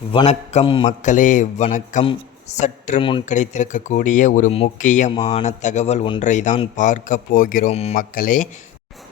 வணக்கம் மக்களே வணக்கம். சற்று முன் கிடைத்திருக்கக்கூடிய ஒரு முக்கியமான தகவல் ஒன்றை தான் பார்க்க போகிறோம் மக்களே.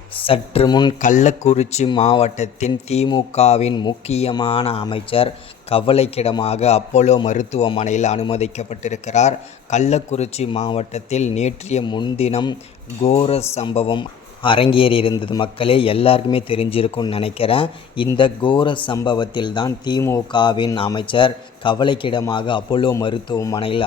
சற்று முன் கள்ளக்குறிச்சி மாவட்டத்தின் திமுகவின் முக்கியமான அமைச்சர் கவலைக்கிடமாக அப்போலோ மருத்துவமனையில் அனுமதிக்கப்பட்டிருக்கிறார். கள்ளக்குறிச்சி மாவட்டத்தில் நேற்றைய முன்தினம் கோர சம்பவம் அரங்கேறியிருந்தது. மக்களே எல்லாருக்குமே தெரிஞ்சிருக்கும்னு நினைக்கிறேன். இந்த கோர சம்பவத்தில் தான் திமுகவின் அமைச்சர் கவலைக்கிடமாக அப்போலோ மருத்துவமனையில்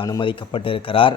அனுமதிக்கப்பட்டிருக்கிறார்.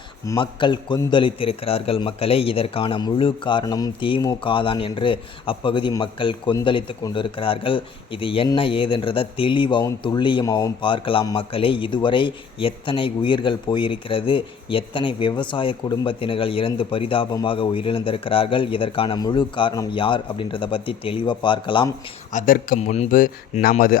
மக்கள் கொந்தளித்திருக்கிறார்கள் மக்களே. இதற்கான முழு காரணம் திமுக தான் என்று அப்பகுதி மக்கள் கொந்தளித்து கொண்டிருக்கிறார்கள். இது என்ன ஏதுன்றதை தெளிவாகவும் துல்லியமாகவும் பார்க்கலாம் மக்களே. இதுவரை எத்தனை உயிர்கள் போயிருக்கிறது? எத்தனை விவசாய குடும்பத்தினர்கள் இறந்து பரிதாபமாக உயிரிழந்திருக்கிறார்கள்? இதற்கான முழு காரணம் யார் அப்படின்றத பற்றி தெளிவாக பார்க்கலாம். அதற்கு முன்பு நமது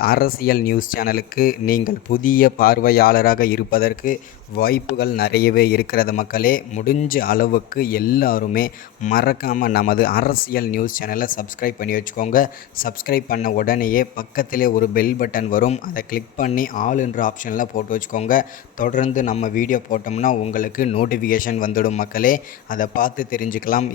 அரசியல் நியூஸ் சேனலுக்கு நீங்கள் புதிய பார்வையாளராக இருப்பதற்கு வாய்ப்புகள் நிறையவே இருக்கிறது மக்களே. முடிஞ்ச அளவுக்கு எல்லாருமே மறக்காமல் நமது அரசியல் நியூஸ் சேனலை சப்ஸ்கிரைப் பண்ணி வச்சுக்கோங்க. சப்ஸ்கிரைப் பண்ண உடனேயே பக்கத்திலே ஒரு பெல் பட்டன் வரும். அதை கிளிக் பண்ணி ஆல் என்ற ஆப்ஷனில் போட்டு வச்சுக்கோங்க. தொடர்ந்து நம்ம வீடியோ போட்டோம்னா உங்களுக்கு நோட்டிஃபிகேஷன் வந்துடும் மக்களே. அதை பார்த்து தெரிஞ்சுக்கலாம்.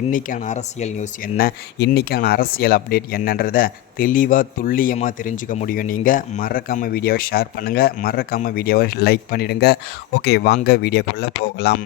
இன்றைக்கான அரசியல் நியூஸ் என்ன? இன்றைக்கான அரசியல் அப்டேட் என்னன்றதை தெளிவாக துல்லியமாக தெரிஞ்சுக்க முடியும். நீங்கள் மறக்காமல் வீடியோவை ஷேர் பண்ணுங்கள் மறக்காமல் வீடியோவை லைக் பண்ணிவிடுங்க ஓகே வாங்க வீடியோக்குள்ளே போகலாம்.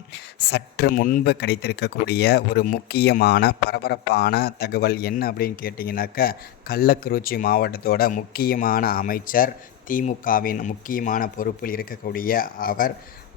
சற்று முன்பு கிடைத்திருக்கக்கூடிய ஒரு முக்கியமான பரபரப்பான தகவல் என்ன அப்படின்னு கேட்டிங்கனாக்கா கள்ளக்குறிச்சி மாவட்டத்தோட முக்கியமான அமைச்சர் திமுகவின் முக்கியமான பொறுப்பில் இருக்கக்கூடிய அவர்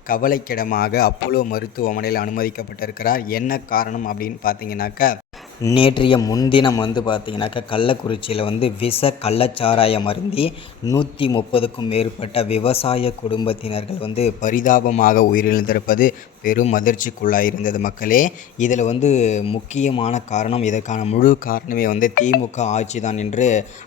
கவலைக்கிடமாக அப்போலோ மருத்துவமனையில் அனுமதிக்கப்பட்டிருக்கிறார். என்ன காரணம் அப்படின்னு பார்த்தீங்கன்னாக்கா நேற்றைய முன்தினம் வந்து பார்த்திங்கனாக்கா கள்ளக்குறிச்சியில் வந்து விஷ கள்ளச்சாராயம் அருந்தி நூற்றி முப்பதுக்கும் மேற்பட்ட விவசாய குடும்பத்தினர்கள் வந்து பரிதாபமாக உயிரிழந்திருப்பது பெரும் அதிர்ச்சிக்குள்ளாயிருந்தது மக்களே. இதில் வந்து முக்கியமான காரணம் இதற்கான முழு காரணமே வந்து திமுக ஆட்சி தான் என்று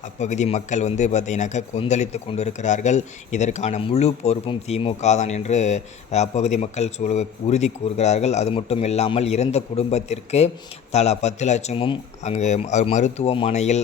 அப்பகுதி மக்கள் வந்து பார்த்திங்கனாக்கா கொந்தளித்து கொண்டிருக்கிறார்கள். இதற்கான முழு பொறுப்பும் திமுக தான் என்று அப்பகுதி மக்கள் சொல் உறுதி கூறுகிறார்கள். அது மட்டும் இல்லாமல் இறந்த குடும்பத்திற்கு தலா பத்து லட்சமும் அங்கு மருத்துவமனையில்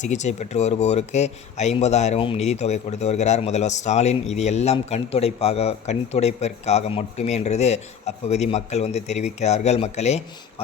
சிகிச்சை பெற்று வருபவருக்கு ஐம்பதாயிரமும் நிதித்தொகை கொடுத்து வருகிறார். முதல்வர் ஸ்டாலின் இது எல்லாம் கண் துடைப்பாக கண் துடைப்பிற்காக மட்டுமே என்றது அப்பகுதி மக்கள் வந்து தெரிவிக்கிறார்கள். மக்களே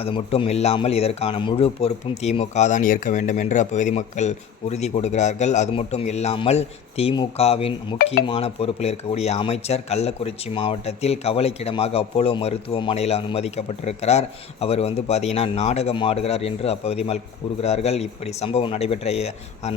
அது மட்டும் இல்லாமல் இதற்கான முழு பொறுப்பும் திமுக தான் ஏற்க வேண்டும் என்று அப்பகுதி மக்கள் உறுதி கொடுக்கிறார்கள். அது மட்டும் இல்லாமல் திமுகவின் முக்கியமான பொறுப்பில் இருக்கக்கூடிய அமைச்சர் கள்ளக்குறிச்சி மாவட்டத்தில் கவலைக்கிடமாக அப்போலோ மருத்துவமனையில் அனுமதிக்கப்பட்டிருக்கிறார். அவர் வந்து பார்த்திங்கன்னா நாடகம் ஆடுகிறார் என்று அப்பகுதி மக்கள் கூறுகிறார்கள். இப்படி சம்பவம் நடைபெற்ற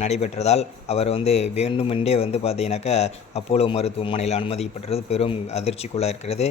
நடைபெற்றதால் அவர் வந்து வேண்டுமென்றே வந்து பார்த்திங்கனாக்கா அப்போலோ மருத்துவமனையில் அனுமதிக்கப்பட்டது பெரும் அதிர்ச்சிக்குள்ளாக இருக்கிறது.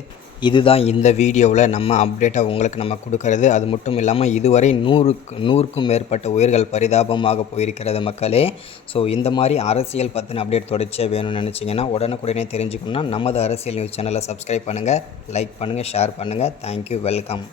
இதுதான் இந்த வீடியோவில் நம்ம அப்டேட்டாக உங்களுக்கு நம்ம கொடுக்கறது. அது மட்டும் இல்லாமல் இதுவரை நூறுக்கு நூறுக்கும் மேற்பட்ட உயிர்கள் பரிதாபமாக போயிருக்கிறது மக்களே. ஸோ இந்த மாதிரி அரசியல் பற்றின அப்டேட் தொடர்ச்சியாக வேணும்னு நினச்சிங்கன்னா உடனுக்குடனே தெரிஞ்சுக்கணும்னா நமது அரசியல் நியூஸ் சேனலை சப்ஸ்கிரைப் பண்ணுங்கள் லைக் பண்ணுங்கள் ஷேர் பண்ணுங்கள் தேங்க்யூ வெல்கம்